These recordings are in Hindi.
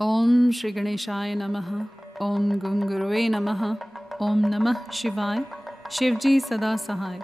ओम श्री गणेशाय नमः। ओम गुंगुरुवे नमः। ओम नमः शिवाय। शिवजी सदा सहाय।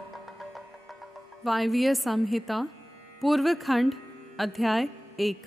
वायवीय संहिता, पूर्व खंड, अध्याय एक।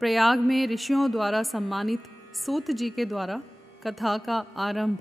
प्रयाग में ऋषियों द्वारा सम्मानित सूत जी के द्वारा कथा का आरंभ।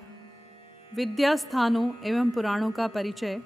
विद्या स्थानों एवं पुराणों का परिचय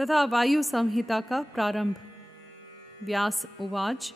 तथा वायु संहिता का प्रारंभ। व्यास उवाच,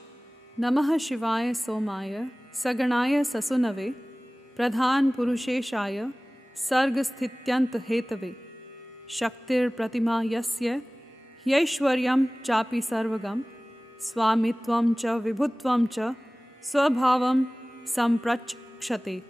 नमः शिवाय सोमाय। सगणाय ससुनवे, प्रधान पुरुषेशाय, सर्गस्थित्यंत हेतवे। शक्तिर्प्रतिमा यस्य ह्यैश्वर्यं चापि सर्वगं, स्वामित्वं च विभुत्वं च स्वभावं सम्प्रचक्षते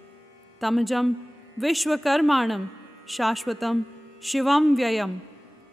तमजं विश्वकर्माणं, शाश्वतं शिवं व्ययं,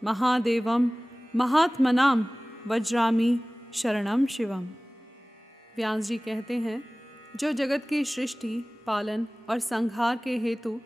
महादेवं, महात्मनां, वज्रामी शरणम शिवम। व्यास जी कहते हैं जो जगत की सृष्टि, पालन और संहार के हेतु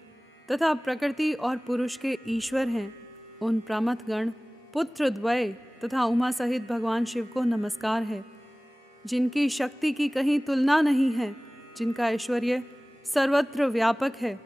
तथा प्रकृति और पुरुष के ईश्वर हैं, उन प्रमथ गण पुत्र द्वय तथा उमा सहित भगवान शिव को नमस्कार है। जिनकी शक्ति की कहीं तुलना नहीं है, जिनका ऐश्वर्य सर्वत्र व्यापक है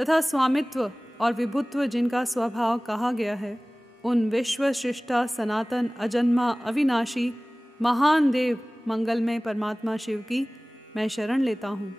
तथा स्वामित्व और विभुत्व जिनका स्वभाव कहा गया है, उन विश्व सृष्टा सनातन अजन्मा अविनाशी महान देव मंगलमय परमात्मा शिव की मैं शरण लेता हूँ।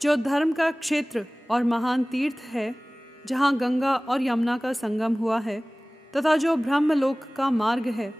जो धर्म का क्षेत्र और महान तीर्थ है, जहाँ गंगा और यमुना का संगम हुआ है, तथा जो ब्रह्मलोक का मार्ग है,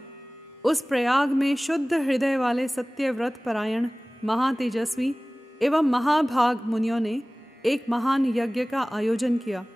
उस प्रयाग में शुद्ध हृदय वाले सत्यव्रत परायण महातेजस्वी एवं महाभाग मुनियों ने एक महान यज्ञ का आयोजन किया।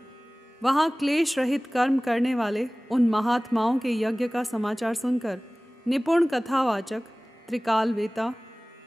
वहाँ क्लेश रहित कर्म करने वाले उन महात्माओं के यज्ञ का समाचार सुनकर निपुण कथावाचक त्रिकाल वेता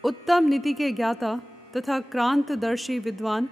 उत्तम नीति के ज्ञाता तथा क्रांतदर्शी विद्वान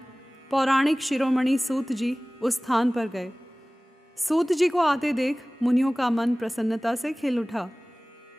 पौराणिक शिरोमणि सूत जी उस स्थान पर गए। सूत जी को आते देख मुनियों का मन प्रसन्नता से खिल उठा।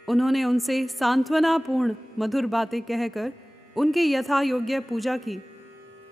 उन्होंने उनसे सांत्वनापूर्ण, मधुर बातें कहकर उनकी यथा योग्य पूजा की।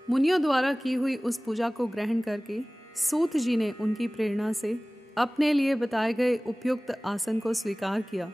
मुनियों द्वारा की हुई उस पूजा को ग्रहण करके सूत जी ने उनकी प्रेरणा से अपने लिए बताए गए उपयुक्त आसन को स्वीकार किया।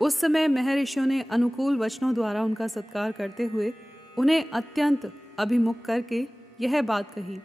उस समय महर्षियों ने अनुकूल वचनों द्वारा उनका सत्कार करते हुए उन्हें अत्यंत अभिमुख करके यह बात कही।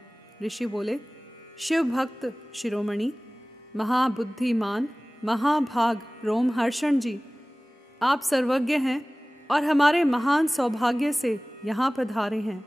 ऋषि बोले शिव भक्त शिरोमणि, महाबुद्धिमान, महाभाग रोमहर्षण जी, आप सर्वज्ञ हैं और हमारे महान सौभाग्य से यहाँ पधारे हैं।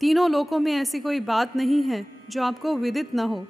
तीनों लोकों में ऐसी कोई बात नहीं है जो आपको विदित न हो।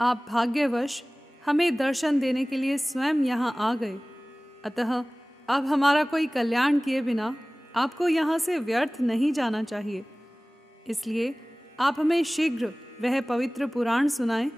आप भाग्यवश हमें दर्शन देने के लिए स्वयं यहाँ आ गए। अतः अब हमारा कोई कल्याण किए बिना आपको यहाँ से व्यर्थ नहीं जाना चाहिए। इसलिए आप हमें शीघ्र वह पवित्र पुराण सुनाएँ,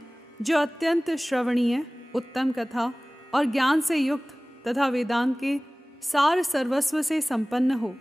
जो अत्यंत श्रवणीय, उत्तम कथा और ज्ञान से युक्त तथा वेदांत के सार सर्वस्व से संपन्न हो।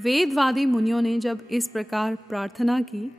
वेदवादी मुनियों ने जब इस प्रकार प्रार्थना की,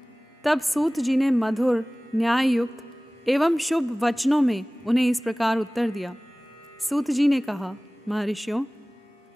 तब सूत जी ने मधुर न्याय युक्त एवं शुभ वचनों में उन्हें इस प्रकार उत्तर दिया। सूत जी ने कहा महर्षियों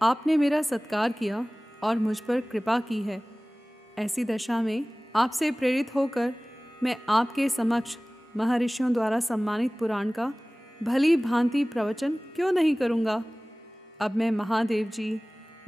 आपने मेरा सत्कार किया और मुझ पर कृपा की है। ऐसी दशा में आपसे प्रेरित होकर मैं आपके समक्ष महर्षियों द्वारा सम्मानित पुराण का भली भांति प्रवचन क्यों नहीं करूँगा? अब मैं महादेव जी,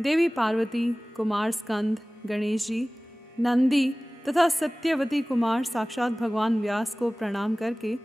देवी पार्वती, कुमार स्कंद, गणेश जी, नंदी तथा सत्यवती कुमार साक्षात भगवान व्यास को प्रणाम करके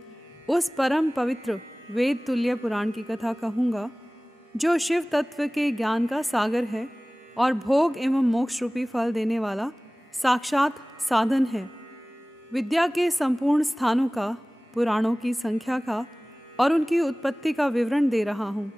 उस परम पवित्र वेद तुल्य पुराण की कथा कहूँगा। जो शिव तत्व के ज्ञान का सागर है और भोग एवं मोक्ष रूपी फल देने वाला साक्षात साधन है। विद्या के संपूर्ण स्थानों का, पुराणों की संख्या का और उनकी उत्पत्ति का विवरण दे रहा हूँ।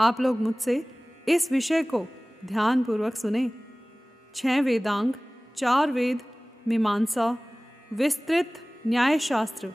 आप लोग मुझसे इस विषय को ध्यानपूर्वक सुने। छह वेदांग, चार वेद, मीमांसा, विस्तृत न्यायशास्त्र,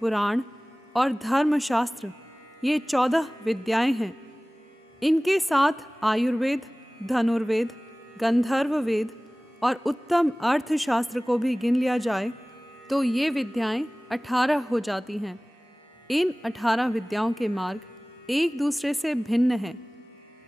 पुराण और धर्मशास्त्र, ये चौदह विद्याएँ हैं। इनके साथ आयुर्वेद, धनुर्वेद गंधर्व वेद और उत्तम अर्थशास्त्र को भी गिन लिया जाए तो ये विद्याएँ अठारह हो जाती हैं। इन अठारह विद्याओं के मार्ग एक दूसरे से भिन्न हैं।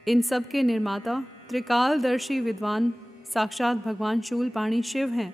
इन सब के निर्माता त्रिकालदर्शी विद्वान साक्षात भगवान शूलपाणी शिव हैं।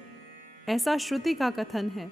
ऐसा श्रुति का कथन है।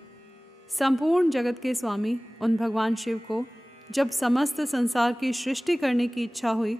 संपूर्ण जगत के स्वामी उन भगवान शिव को जब समस्त संसार की सृष्टि करने की इच्छा हुई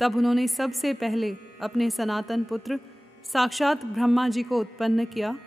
तब उन्होंने सबसे पहले अपने सनातन पुत्र, साक्षात ब्रह्मा जी को उत्पन्न किया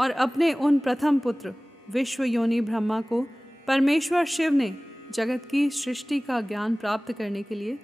और अपने उन प्रथम पुत्र, विश्व योनि ब्रह्मा को परमेश्वर शिव ने जगत की सृष्टि का ज्ञान प्राप्त करने के लिए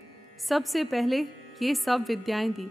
सबसे पहले ये सब विद्याएँ दी।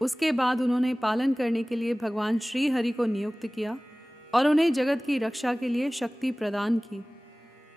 उसके बाद उन्होंने पालन करने के लिए भगवान श्री हरि को नियुक्त किया और उन्हें जगत की रक्षा के लिए शक्ति प्रदान की।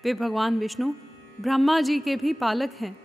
वे भगवान विष्णु, ब्रह्मा जी के भी पालक हैं।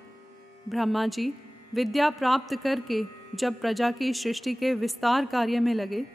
ब्रह्मा जी विद्या प्राप्त करके जब प्रजा की सृष्टि के विस्तार कार्य में लगे,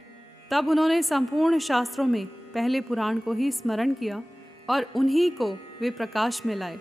तब उन्होंने संपूर्ण शास्त्रों में पहले पुराण को ही स्मरण किया और उन्हीं को वे प्रकाश में लाए।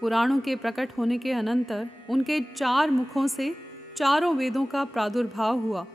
पुराणों के प्रकट होने के अनंतर उनके चार मुखों से चारों वेदों का प्रादुर्भाव हुआ।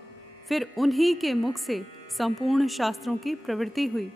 फिर उन्हीं के मुख से संपूर्ण शास्त्रों की प्रवृत्ति हुई।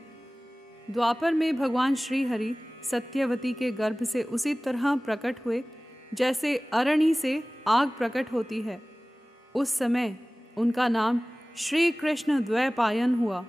द्वापर में भगवान श्री हरि सत्यवती के गर्भ से उसी तरह प्रकट हुए जैसे अरणी से आग प्रकट होती है। उस समय उनका नाम श्री कृष्ण द्वैपायन हुआ।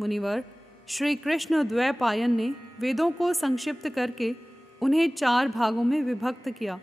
मुनिवर श्री कृष्ण द्वैपायन ने वेदों को संक्षिप्त करके उन्हें चार भागों में विभक्त किया।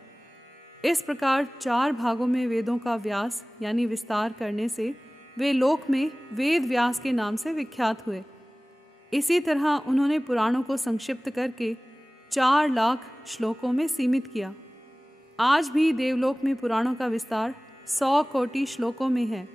इस प्रकार चार भागों में वेदों का व्यास यानी विस्तार करने से वे लोक में वेद व्यास के नाम से विख्यात हुए। इसी तरह उन्होंने पुराणों को संक्षिप्त करके चार लाख श्लोकों में सीमित किया। आज भी देवलोक में पुराणों का विस्तार सौ कोटि श्लोकों में है,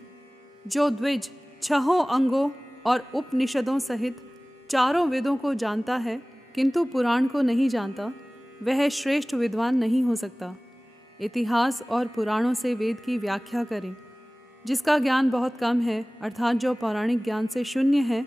जो द्विज, छहों अंगों और उपनिषदों सहित चारों वेदों को जानता है, किंतु पुराण को नहीं जानता, वह श्रेष्ठ विद्वान नहीं हो सकता। इतिहास और पुराणों से वेद की व्याख्या करें, जिसका ज्ञान बहुत कम है, अर्थात जो पौराणिक ज्ञान से शून्य है,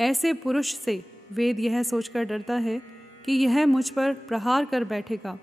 ऐसे पुरुष से वेद यह सोचकर डरता है कि यह मुझ पर प्रहार कर बैठेगा।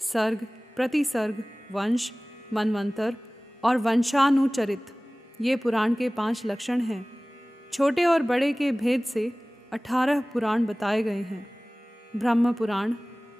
सर्ग प्रतिसर्ग, वंश, मनवंतर और वंशानुचरित। ये पुराण के पाँच लक्षण हैं। छोटे और बड़े के भेद से अठारह पुराण बताए गए हैं। ब्रह्म पुराण,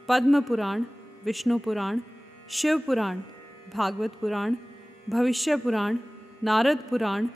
पद्म पुराण, विष्णु पुराण, शिव पुराण, भागवत पुराण, भविष्य पुराण, नारद पुराण,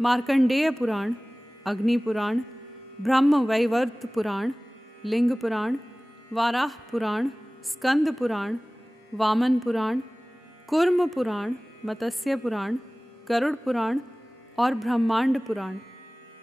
मार्कंडेय पुराण, अग्नि पुराण, ब्रह्म वैवर्त पुराण, लिंग पुराण, वाराह पुराण, स्कंद पुराण वामन पुराण, कुर्म पुराण, मत्स्य पुराण, गरुड़ पुराण और ब्रह्मांड पुराण।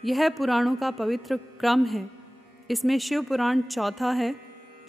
यह पुराणों का पवित्र क्रम है। इसमें शिव पुराण चौथा है,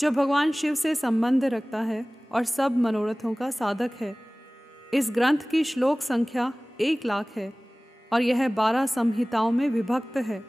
जो भगवान शिव से संबंध रखता है और सब मनोरथों का साधक है। इस ग्रंथ की श्लोक संख्या एक लाख है और यह बारह संहिताओं में विभक्त है।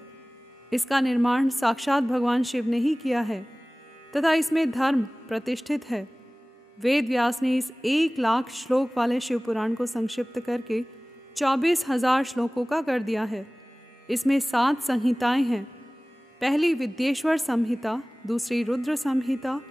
इसका निर्माण साक्षात भगवान शिव ने ही किया है तथा इसमें धर्म प्रतिष्ठित है। वेद व्यास ने इस एक लाख श्लोक वाले शिवपुराण को संक्षिप्त करके चौबीस हज़ार श्लोकों का कर दिया है। इसमें सात संहिताएँ हैं। पहली विद्येश्वर संहिता, दूसरी रुद्र संहिता,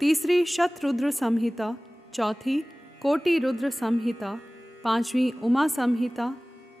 तीसरी शतरुद्र संहिता, चौथी कोटि रुद्र संहिता, पांचवी उमा संहिता,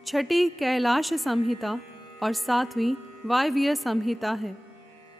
छठी कैलाश संहिता और सातवीं वायवीय संहिता है।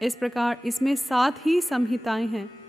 इस प्रकार इसमें सात ही संहिताएँ हैं।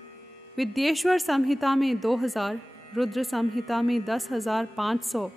विद्येश्वर संहिता में दो हज़ार, रुद्र संहिता में दस हज़ार पाँच सौ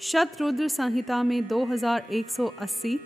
शतरुद्र संहिता में दो हज़ार एक सौ अस्सी,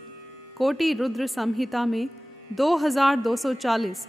कोटि रुद्र संहिता में दो हज़ार दो सौ चालीस,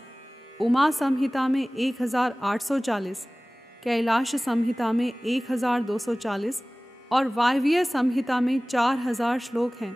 उमा संहिता में एक हज़ार आठ सौ चालीस, कैलाश संहिता में एक हज़ार दो सौ चालीस और वायवीय संहिता में चार हज़ार श्लोक हैं।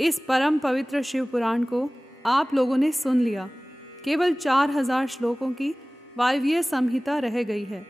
इस परम पवित्र शिव पुराण को आप लोगों ने सुन लिया। केवल चार हज़ार श्लोकों की वायवीय संहिता रह गई है,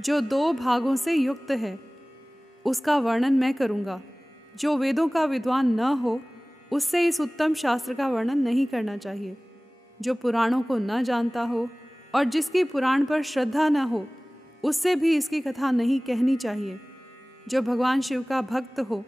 जो दो भागों से युक्त है। उसका वर्णन मैं करूँगा। जो वेदों का विद्वान न हो, उससे इस उत्तम शास्त्र का वर्णन नहीं करना चाहिए। जो पुराणों को न जानता हो और जिसकी पुराण पर श्रद्धा न हो, उससे भी इसकी कथा नहीं कहनी चाहिए। जो भगवान शिव का भक्त हो,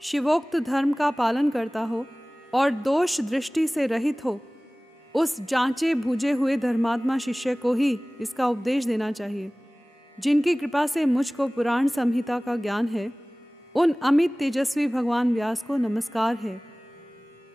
शिवोक्त धर्म का पालन करता हो और दोष दृष्टि से रहित हो उस जांचे भूजे हुए धर्मात्मा शिष्य को ही इसका उपदेश देना चाहिए। जिनकी कृपा से मुझको पुराण संहिता का ज्ञान है, उन अमित तेजस्वी भगवान व्यास को नमस्कार है।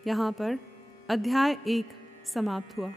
यहाँ पर अध्याय एक समाप्त हुआ।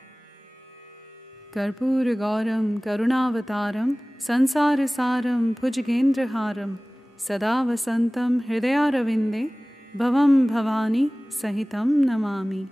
कर्पूर गौरम, करुणावतारम संसार सारम भुजगेंद्रहारम, सदा वसन्तं हृदयारविन्दे भवम भवानी सहितं नमामि।